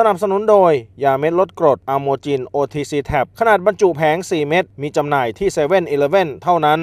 สนับสนุนโดย ยาเม็ดลดกรดอะโมจิน OTC Tab ขนาดบรรจุแผง 4 เม็ดมีจำหน่ายที่7 e เ e ่ e อเท่านั้น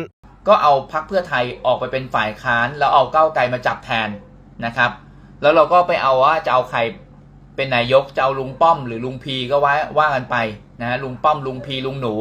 ก็เอาพักเพื่อไทยออกไปเป็นฝ่ายค้าน แล้วเอาก้าวไกลมาจับแทนนะครับ แล้วเราก็ไปเอาว่าจะเอาใครเป็นนายกจะเอาลุงป้อมหรือลุงพีก็ว่าว่ากันไปนะฮะลุงป้อมลุงพีลุงหนู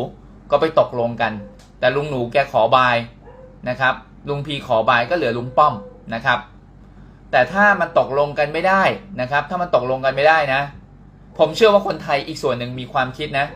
ก็ไปตกลงกัน แต่ลุงหนูแกขอบายนะครับลุงพีขอบายก็เหลือลุงป้อมนะครับ แต่ถ้ามันตกลงกันไม่ได้นะครับ ถ้ามันตกลงกันไม่ได้นะ ผมเชื่อว่าคนไทยอีกส่วนหนึ่งมีความคิดนะ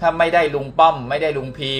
ถ้าไม่ได้ลุงป้อม ไม่ได้ลุงพี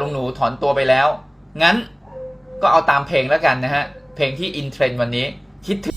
ลุงหนูถอนตัวไปแล้ว งั้นก็เอาตามเพลงแล้วกันนะฮะ เพลงที่อินเทรนด์วันนี้คิดถึง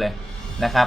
เลยนะครับ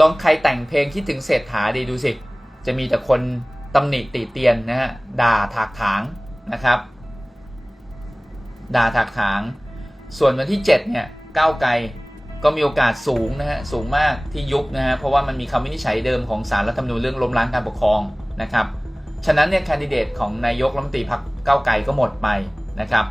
ลองใครแต่งเพลงคิดถึงเศรษฐาดีดูสิ จะมีแต่คนตำหนิติเตียนนะฮะ ด่าถากถางนะครับ ด่าถากถาง ส่วนวันที่ 7 เนี่ยก้าวไกลก็มีโอกาสสูงนะฮะสูงมากที่ยุบนะฮะเพราะว่ามันมีคำวินิจฉัยเดิมของสารรัฐธรรมนูญเรื่องล้มล้างการปกครองนะครับฉะนั้นเนี่ยแคนดิเดตของนายกรัฐมนตรีพรรคก้าวไกลก็หมดไปนะครับ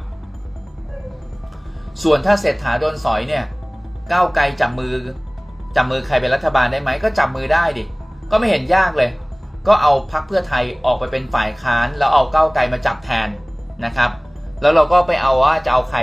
ส่วนถ้าเศรษฐาโดนสอยเนี่ยก้าวไกลจับมือจับมือใครเป็นรัฐบาลได้ไหมก็จับมือได้ดิก็ไม่เห็นยากเลย ก็เอาพักเพื่อไทยออกไปเป็นฝ่ายค้าน แล้วเอาก้าวไกลมาจับแทนนะครับ แล้วเราก็ไปเอาว่าจะเอาใคร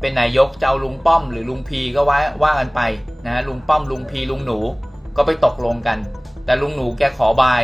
เป็นนายกจะเอาลุงป้อมหรือลุงพีก็ว่าว่ากันไปนะฮะลุงป้อมลุงพีลุงหนูก็ไปตกลงกัน แต่ลุงหนูแกขอบาย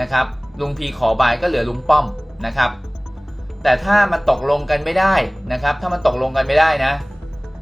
นะครับ ลุงพีขอบายก็เหลือลุงป้อมนะครับ แต่ถ้ามันตกลงกันไม่ได้นะครับ ถ้ามันตกลงกันไม่ได้นะ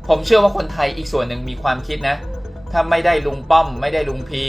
ผมเชื่อว่าคนไทยอีกส่วนหนึ่งมีความคิดนะ ถ้าไม่ได้ลุงป้อม ไม่ได้ลุงพี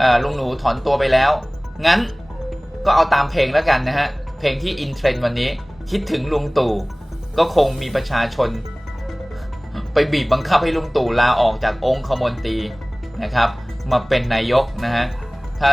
อ่อลุงหนูถอนตัวไปแล้ว งั้นก็เอาตามเพลงแล้วกันนะฮะเพลงที่อินเทรนด์วันนี้ คิดถึงลุงตู่ก็คงมีประชาชน ไปบีบบังคับให้ลุงตู่ลาออกจากองค์คมนตรีนะครับ มาเป็นนายกนะฮะถ้า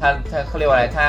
ถ้าถ้าเขาเรียกว่าอะไรถ้า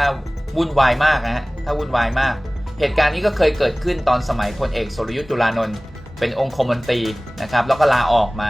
วุ่นวายมากนะฮะถ้าวุ่นวายมาก เหตุการณ์นี้ก็เคยเกิดขึ้นตอนสมัยพลเอกสรยุทธ์จุลานนท์เป็นองคมนตรีนะครับ แล้วก็ลาออกมา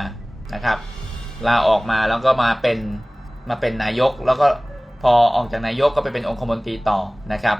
นะครับ ลาออกมาแล้วก็มาเป็นมาเป็นนายก แล้วก็พอออกจากนายกก็ไปเป็นองคมนตรีต่อนะครับ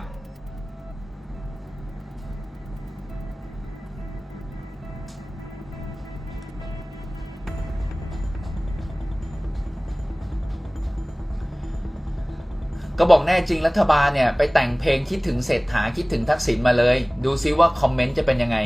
ก็บอกแน่จริงรัฐบาลเนี่ยไปแต่งเพลงคิดถึงเศรษฐาคิดถึงทักษิณมาเลย ดูซิว่าคอมเมนต์จะเป็นยังไง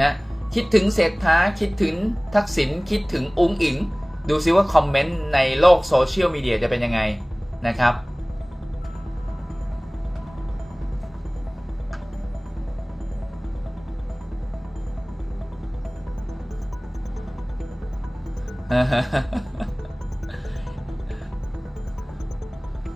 นะคิดถึงเศรษฐาคิดถึงทักษิณคิดถึงอุ้งอิง ดูซิว่าคอมเมนต์ในโลกโซเชียลมีเดียจะเป็นยังไงนะครับ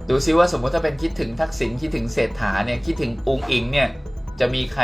ดูซิว่าสมมติถ้าเป็นคิดถึงทักษิณคิดถึงเศรษฐาเนี่ยคิดถึงอุงอิงเนี่ยจะมีใคร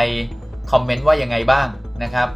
คอมเมนต์ว่ายังไงบ้างนะครับ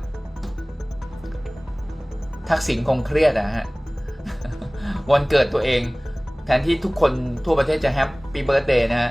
ทักษิณคงเครียดอะฮะวันเกิดตัวเอง แทนที่ทุกคนทั่วประเทศจะแฮปปี้เบิร์ดเดย์นะฮะ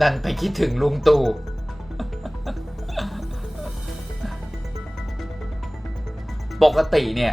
ดันไปคิดถึงลุงตู่ปกติเนี่ย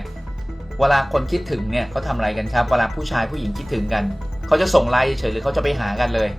เวลาคนคิดถึงเนี่ยเขาทำอะไรกันครับ เวลาผู้ชายผู้หญิงคิดถึงกัน เขาจะส่งไลน์เฉยหรือเขาจะไปหากันเลย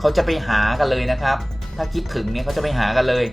เขาจะไปหากันเลยนะครับ ถ้าคิดถึงเนี่ยเขาจะไปหากันเลย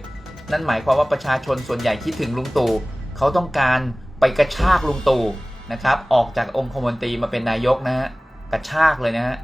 นั่นหมายความว่าประชาชนส่วนใหญ่คิดถึงลุงตู่เขาต้องการไปกระชากลุงตู่นะครับ ออกจากองคมนตรีมาเป็นนายกนะฮะกระชากเลยนะฮะ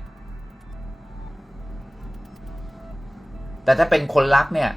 แต่ถ้าเป็นคนรักเนี่ย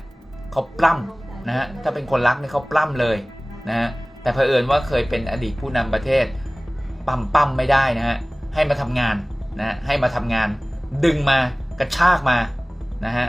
เขาปล้ำนะฮะถ้าเป็นคนรักเนี่ยเขาปล้ำเลยนะฮะแต่เผอิญว่าเคยเป็นอดีตผู้นำประเทศปั้มปั้มไม่ได้นะฮะ ให้มาทำงานนะให้มาทำงาน ดึงมากระชากมานะฮะ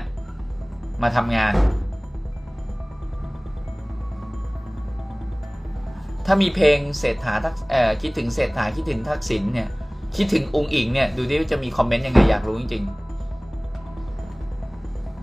มาทำงาน ถ้ามีเพลงเศรษฐาทักเอ่อคิดถึงเศรษฐาคิดถึงทักษิณเนี่ยคิดถึงองค์อิงเนี่ยดูดิว่าจะมีคอมเมนต์ยังไงอยากรู้จริง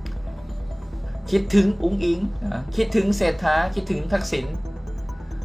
ๆ คิดถึงองค์อิงอะคิดถึงเศรษฐาคิดถึงทักษิณ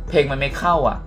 เพลงมันไม่เข้าอะ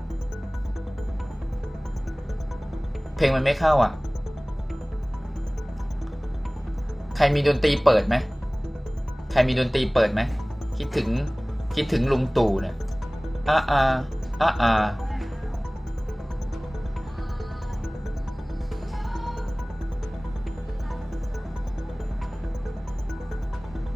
เพลงมันไม่เข้าอะ ใครมีดนตรีเปิดไหม ใครมีดนตรีเปิดไหม คิดถึง คิดถึงลุงตู่เนี่ยอ่าอ่าอ่าอ่า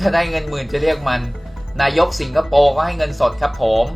ถ้าได้เงินหมื่นจะเรียกมัน นายกสิงคโปร์ก็ให้เงินสดครับผม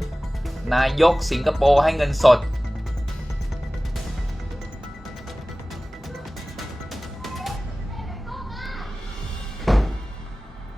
นายกสิงคโปร์ให้เงินสด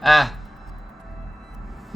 อะ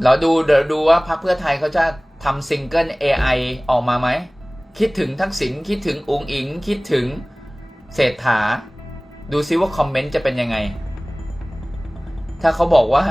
เราดูเดี๋ยวดูว่าพรรคเพื่อไทยเขาจะทำซิงเกิล AI ออกมาไหม คิดถึงทักษิณคิดถึงอุงอิง คิดถึงเศรษฐา ดูซิว่าคอมเมนต์จะเป็นยังไง ถ้าเขาบอกว่า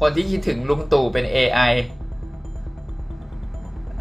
คนที่คิดถึงลุงตู่เป็น AI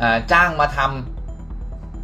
อ่าจ้างมาท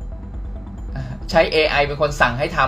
ำใช้ AI เป็นคนสั่งให้ท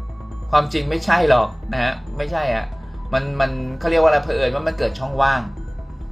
ำความจริงไม่ใช่หรอกนะฮะไม่ใช่อะมันมันเขาเรียกว่าอะไรเผอิญว่ามันเกิดช่องว่าง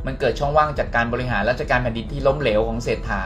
มันเกิดช่องว่างจากการบริหารราชการแผ่นดินที่ล้มเหลวของเศรษฐา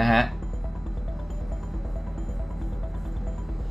นะฮะ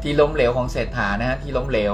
ที่ล้มเหลวของเศรษฐานะฮะที่ล้มเหลว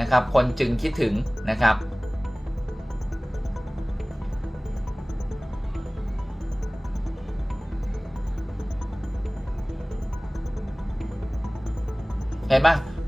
นะครับ คนจึงคิดถึงนะครับ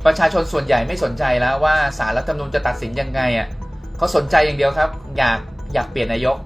ประชาชนส่วนใหญ่ไม่สนใจแล้วว่าสารรัฐธรรมนูญจะตัดสินยังไงอะเขาสนใจอย่างเดียวครับ อยากอยากเปลี่ยนนายก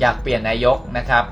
อยากเปลี่ยนนายกนะครับ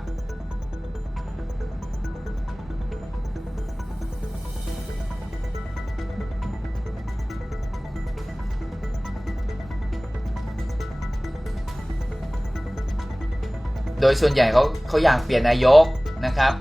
โดยส่วนใหญ่เขาเขาอยากเปลี่ยนนายกนะครับ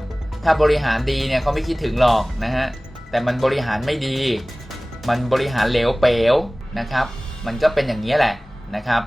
ถ้าบริหารดีเนี่ยเขาไม่คิดถึงหรอกนะฮะ แต่มันบริหารไม่ดี มันบริหารเหลวเป๋วนะครับ มันก็เป็นอย่างนี้แหละนะครับ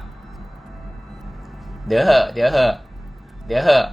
เดี๋ยวเหอะ เดี๋ยวเหอะ เดี๋ยวเหอะ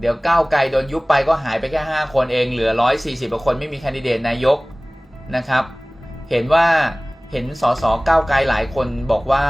เดี๋ยวก้าวไกลโดนยุบไปก็หายไปแค่ 5 คนเองเหลือ 140กว่าคนไม่มีแคนดิเดตนายกนะครับ เห็นว่าเห็นสสก้าวไกลหลายคนบอกว่า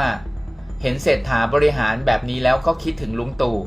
เห็นเศรษฐาบริหารแบบนี้แล้วก็คิดถึงลุงตู่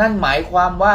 นั่นหมายความว่า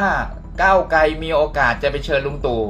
ก้าวไกลมีโอกาสจะไปเชิญลุงตู่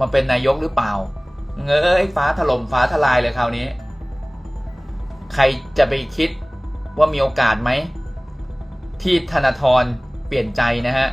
มาเป็นนายกหรือเปล่า เงยฟ้าถล่มฟ้าทลายเลยคราวนี้ ใครจะไปคิดว่ามีโอกาสไหม ที่ธนาธรเปลี่ยนใจนะฮะ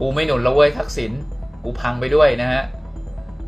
กูไม่หนุนแล้วเว้ยทักษิณกูพังไปด้วยนะฮะ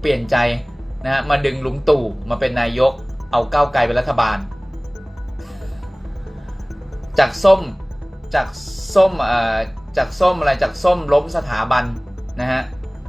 เปลี่ยนใจนะฮะมาดึงลุงตู่มาเป็นนายก เอาก้าวไกลเป็นรัฐบาล จากส้มจากส้มเอ่อจากส้มอะไรจากส้มล้มสถาบันนะฮะ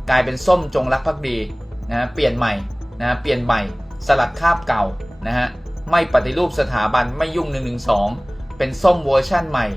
กลายเป็นส้มจงรักภักดีนะฮะเปลี่ยนใหม่ นะฮะเปลี่ยนใหม่สลัดคาบเก่านะฮะไม่ปฏิรูปสถาบันไม่ยุ่ง1นึเป็นส้มเวอร์ชั่นใหม่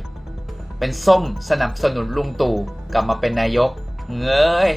เป็นส้มสนับสนุนลุงตู่กลับมาเป็นนายก เงย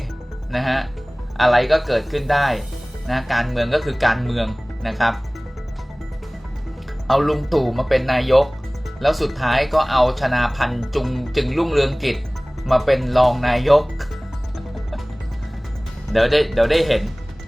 นะฮะอะไรก็เกิดขึ้นได้นะการเมืองก็คือการเมืองนะครับ เอาลุงตู่มาเป็นนายก แล้วสุดท้ายก็เอาชนาพันธ์จุงจึงรุ่งเรืองกิจมาเป็นรองนายก เดี๋ยวได้เดี๋ยวได้เห็น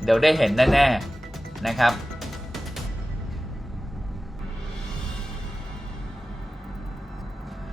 เดี๋ยวได้เห็นแน่ๆนะครับ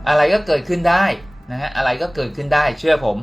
อะไรก็เกิดขึ้นได้นะฮะอะไรก็เกิดขึ้นได้เชื่อผม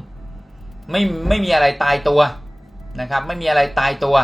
ไม่ไม่มีอะไรตายตัวนะครับ ไม่มีอะไรตายตัว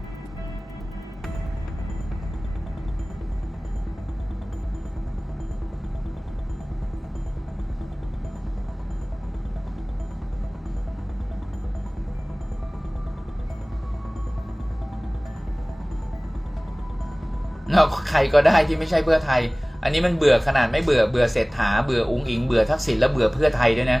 เราใครก็ได้ที่ไม่ใช่เพื่อไทย อันนี้มันเบื่อขนาดไม่เบื่อเบื่อเศรษฐาเบื่ออุ้งอิงเบื่อทักษิณแล้วเบื่อเพื่อไทยด้วยนะ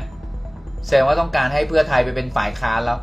แสดงว่าต้องการให้เพื่อไทยไปเป็นฝ่ายค้านแล้ว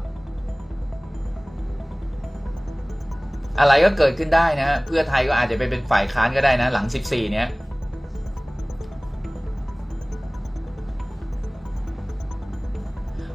อะไรก็เกิดขึ้นได้นะเพื่อไทยก็อาจจะไปเป็นฝ่ายค้านก็ได้นะ หลัง 14 เนี้ย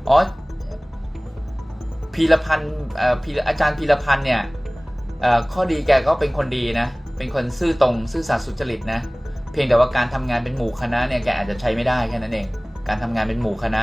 อ๋อพีรพันธ์อาจารย์พีรพันธ์เนี่ยข้อดีแกก็เป็นคนดีนะ เป็นคนซื่อตรงซื่อสัตย์สุจริตนะ เพียงแต่ว่าการทำงานเป็นหมู่คณะเนี่ยแกอาจจะใช้ไม่ได้แค่นั้นเอง การทำงานเป็นหมู่คณะ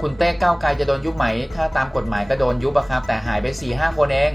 คุณเต้ก้าวไกลจะโดนยุบไหม ถ้าตามกฎหมายก็โดนยุบอะครับ แต่หายไป4ี่ห้าคนเอง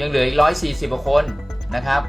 ยังเหลืออีกร้อยสี่สิบกว่าคนนะครับ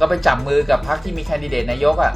ก็ไปจับมือกับพรรคที่มีแคนดิเดตนายกอะ่ะ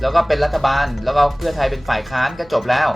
แล้วก็เป็นรัฐบาล แล้วก็เพื่อไทยเป็นฝ่ายค้านก็จบแล้ว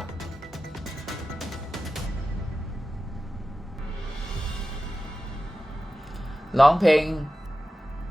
ร้องเพลง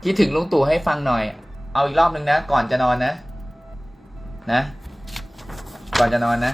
คิดถึงลุงตู่ให้ฟังหน่อย เอาอีกรอบนึงนะ ก่อนจะนอนนะ นะ ก่อนจะนอนนะ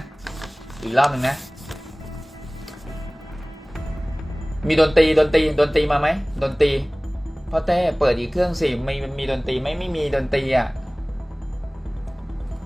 อีกรอบหนึ่งนะ มีดนตรีดนตรีดนตรีมาไหมดนตรีพ่อเต้เปิดอีกเครื่องสิมีมีดนตรีไหมไม่มีดนตรีอะ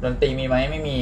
ดนตรีมีไหมไม่มี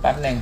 แป๊บหนึ่ง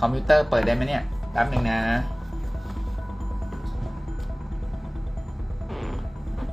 คอมพิวเตอร์เปิดได้ไหมเนี่ยแป๊บหนึ่งนะ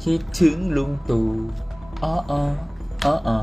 คิดถึงลุงตู่อ๋ออ๋ออ๋ออ๋อ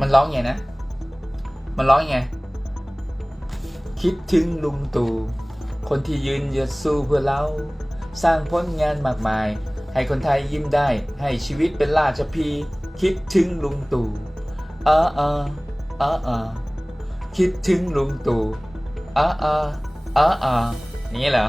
มันร้องไงนะ มันร้องไง คิดถึงลุงตู่ คนที่ยืนหยัดสู้เพื่อเรา สร้างผลงานมากมาย ให้คนไทยยิ้มได้ ให้ชีวิตเป็นราชพี คิดถึงลุงตู่ อ่าอ่าอ่าอ่าคิดถึงลุงตู่อ่าอ่าอ่าอ่าอย่างนี้เหรอ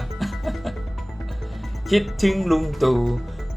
คิดถึงลุงตู่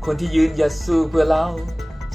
คนที่ยืนหยัดสู้เพื่อเรา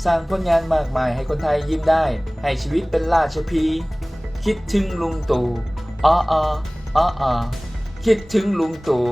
สร้างผลงานมากมายให้คนไทยยิ้มได้ ให้ชีวิตเป็นราชพี คิดถึงลุงตู่อ่าอ่าอ่าอ่าคิดถึงลุงตู่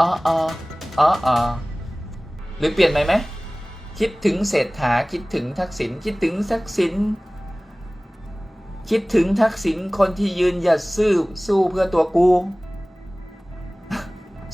อ่าอ่าอ่าอ่าหรือเปลี่ยนไหมไหมคิดถึงเศรษฐาคิดถึงทักษิณคิดถึงทักษิณ คิดถึงทักษิณคนที่ยืนหยัดสู้สู้เพื่อตัวกู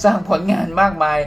สร้างผลงานมากมาย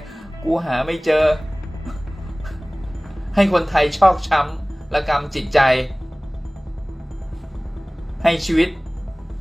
กูหาไม่เจอ ให้คนไทยชอกช้ำระกำจิตใจ ให้ชีวิต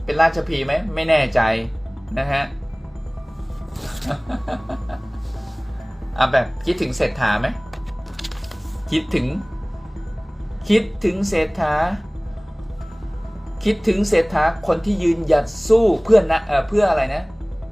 เป็นราชพีไหมไม่แน่ใจนะฮะเอาแบบคิดถึงเศรษฐาไหมคิดถึง คิดถึงเศรษฐา คิดถึงเศรษฐาคนที่ยืนหยัดสู้เพื่อนะเออเพื่ออะไรนะ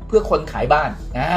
เพื่อคนขายบ้านอ่า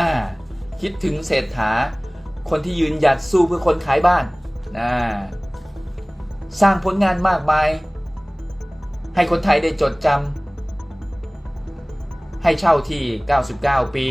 คิดถึงเศรษฐา คนที่ยืนหยัดสู้เพื่อคนขายบ้านอ่าสร้างผลงานมากมาย ให้คนไทยได้จดจำให้เช่าที่ 99 ปี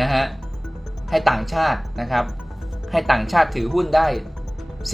นะฮะให้ต่างชาตินะครับ ให้ต่างชาติถือหุ้นได้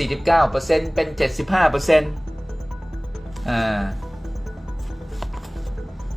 49%เป็น 75%อ่า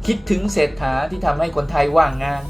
คิดถึงเศรษฐาที่ทำให้คนไทยว่างงาน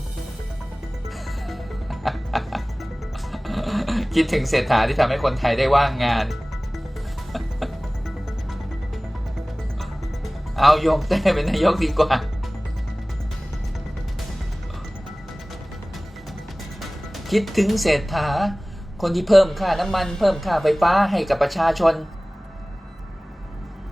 คิดถึงเศรษฐาที่ทำให้คนไทยได้ว่างงาน เอาโยมเต้เป็นนายกดีกว่า คิดถึงเศรษฐาคนที่เพิ่มค่าน้ำมัน เพิ่มค่าไฟฟ้าให้กับประชาชน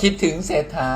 คิดถึงเศรษฐา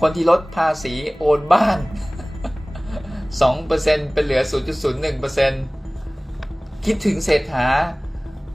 คนที่ลดภาษีโอนบ้าน 2%เป็นเหลือ 0.01%คิดถึงเศรษฐา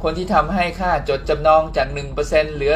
คนที่ทำให้ค่าจดจำนองจาก 1%เหลือ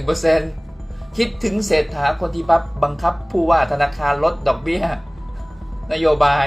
0.01%คิดถึงเศรษฐาคนที่บับบังคับผู้ว่าธนาคารลดดอกเบี้ย นโยบาย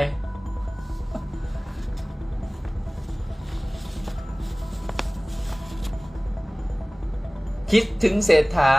คิดถึงเศรษฐา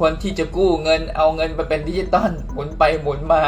คนที่จะกู้เงินเอาเงินไปเป็นดิจิตอลหมุนไปหมุนมา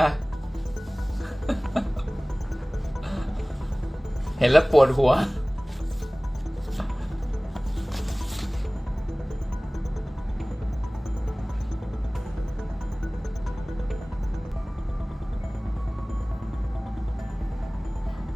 เห็นแล้วปวดหัว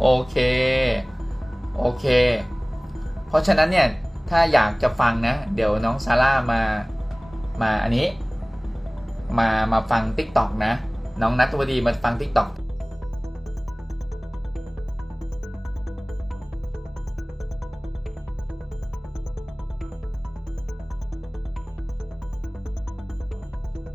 โอเค โอเค เพราะฉะนั้นเนี่ย ถ้าอยากจะฟังนะ เดี๋ยวน้องซาร่ามา มาอันนี้ มามาฟัง t ิ k t o k นะ น้องนัทวดีมาฟัง t ิ k t o k